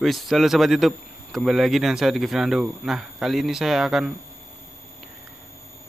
Wis, halo sobat YouTube. Kembali lagi dengan saya Diki Fernando. Nah, kali ini saya akan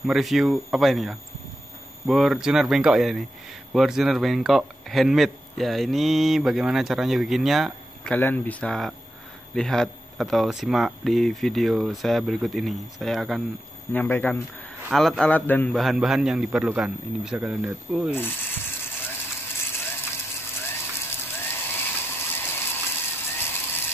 mereview apa ini ya? Bor tuner bengkok ya ini. Bor tuner bengkok handmade. Ya, ini bagaimana caranya bikinnya? Kalian bisa lihat atau simak di video saya berikut ini. Saya akan menyampaikan alat-alat dan bahan-bahan yang diperlukan. Ini bisa kalian lihat. Wih.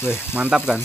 Wih, mantap kan?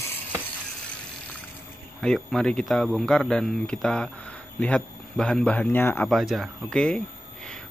Ayo, mari kita bongkar dan kita lihat bahan-bahannya apa aja. Oke?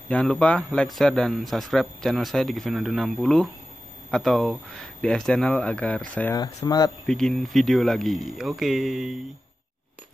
Jangan lupa like, share, dan subscribe channel saya di Givino 60 atau di S channel agar saya semangat bikin video lagi. Oke.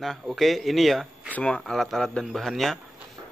Nah, oke, ini ya semua alat-alat dan bahannya.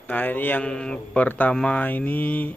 Nah, ini yang pertama ini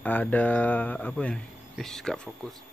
ada apa ya? Wis, gak fokus.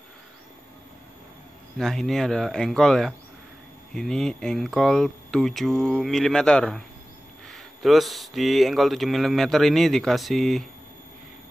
Nah ini ada engkol ya. Ini engkol 7 mm Terus di engkol 7 mm ini dikasih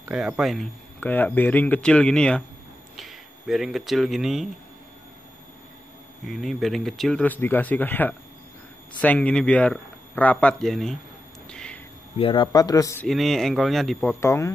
Kayak apa ini? Kayak bearing kecil gini ya. Bearing kecil gini. Ini bearing kecil terus dikasih kayak Seng gini biar rapat ya ini. Biar rapat terus ini engkolnya dipotong.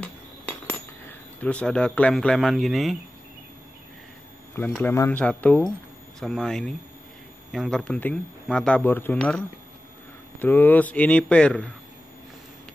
Terus ada klem-kleman gini klem-kleman satu sama ini. Yang terpenting mata bor tuner terus ini per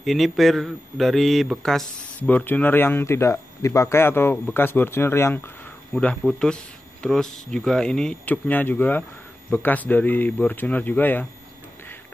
ini per dari bekas bor tuner yang tidak dipakai atau bekas bor tuner yang udah putus. Terus juga ini cupnya juga bekas dari bor tuner juga ya.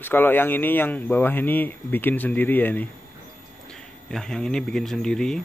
Terus kalau yang ini yang bawah ini bikin sendiri ya ini. Ya yang ini bikin sendiri.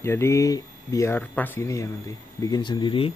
Jadi biar pas gini ya nanti. Bikin sendiri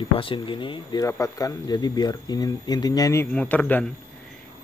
dipasin gini dirapatkan. Jadi biar ini intinya ini muter dan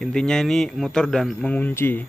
intinya ini muter dan mengunci.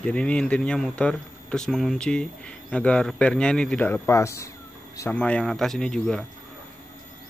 Jadi ini intinya muter terus mengunci agar pernya ini tidak lepas. Sama yang atas ini juga.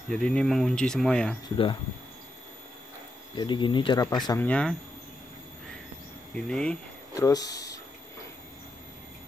Jadi ini mengunci semua ya sudah. Jadi gini cara pasangnya. Ini terus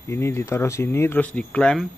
ini ditaruh sini terus diklem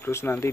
terus nanti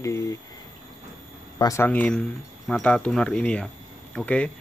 dipasangin mata tuner ini ya. Oke?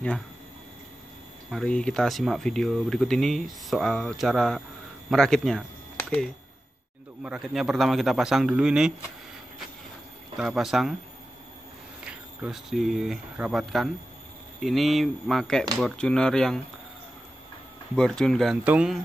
Ya. Mari kita simak video berikut ini soal cara merakitnya. Oke. Untuk merakitnya pertama kita pasang dulu ini. Kita pasang. Terus dirapatkan. Ini pakai tuner yang borcun gantung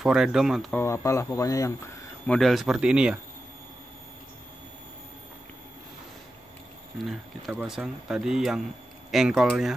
foredom atau apalah pokoknya yang model seperti ini ya. Nah kita pasang tadi yang engkolnya.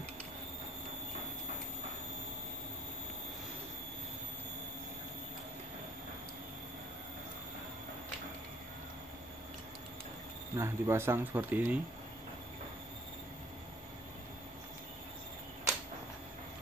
Nah dipasang seperti ini.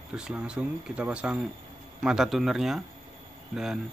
Terus langsung kita pasang mata tunernya dan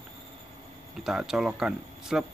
kita colokkan. Slep.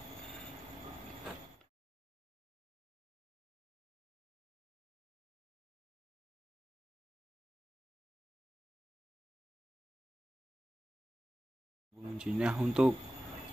Kuncinya untuk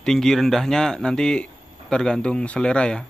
tinggi rendahnya nanti tergantung selera ya.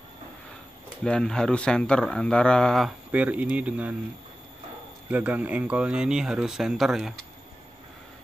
Dan harus center antara pir ini dengan gagang engkolnya ini harus center ya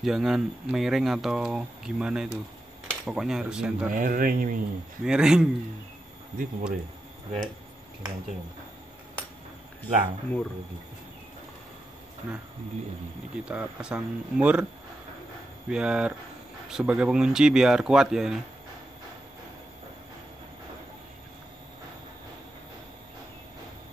jangan miring atau gimana itu. Pokoknya harus center. miring ini. Miring. Ini mur ya? Kayak kenceng lang mur. Nah ini, ini kita pasang mur biar sebagai pengunci biar kuat ya ini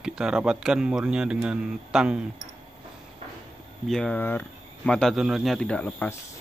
kita rapatkan murnya dengan tang biar mata tunernya tidak lepas.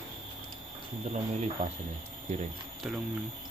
Telung mili pas ini piring. Telung mili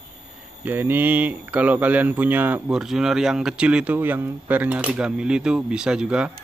ya ini kalau kalian punya bor tuner yang kecil itu yang pernya 3 mili itu bisa juga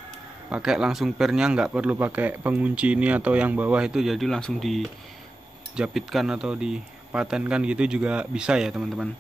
pakai langsung pernya nggak perlu pakai pengunci ini atau yang bawah itu jadi langsung dijapitkan atau dipatenkan gitu juga bisa ya teman-teman.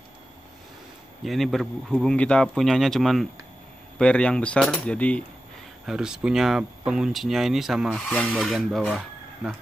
Ya ini berhubung kita punyanya cuman per yang besar jadi harus punya penguncinya ini sama yang bagian bawah. Nah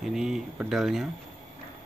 ini pedalnya.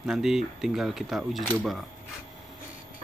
Nanti tinggal kita uji coba.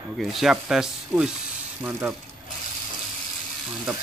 Oke siap tes. Us mantap. Mantap.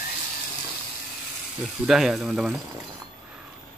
Eh, udah ya teman-teman?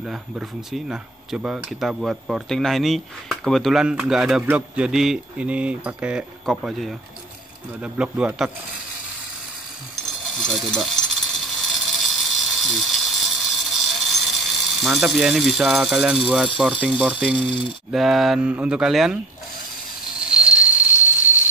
Udah berfungsi. Nah coba kita buat porting. Nah ini kebetulan nggak ada blok jadi ini pakai kop aja ya. Nggak ada blok dua tak kita coba. Mantap ya ini bisa kalian buat porting porting dan untuk kalian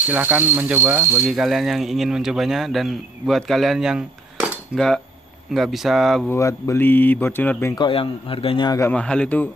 silahkan mencoba bagi kalian yang ingin mencobanya. Dan buat kalian yang nggak nggak bisa buat beli board tuner bengkok yang harganya agak mahal itu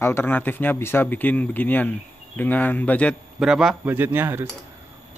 alternatifnya bisa bikin beginian. Dengan budget berapa? Budgetnya harus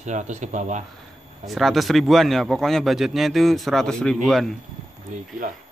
100 ke bawah 100 ribuan ya pokoknya budgetnya itu 100 ini. ribuan.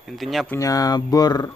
Intinya punya bor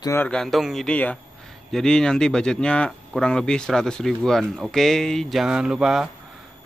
tuner gantung ini ya. Jadi nanti budgetnya kurang lebih 100 ribuan. Oke jangan lupa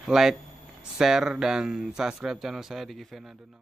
like share dan subscribe channel saya di Givenado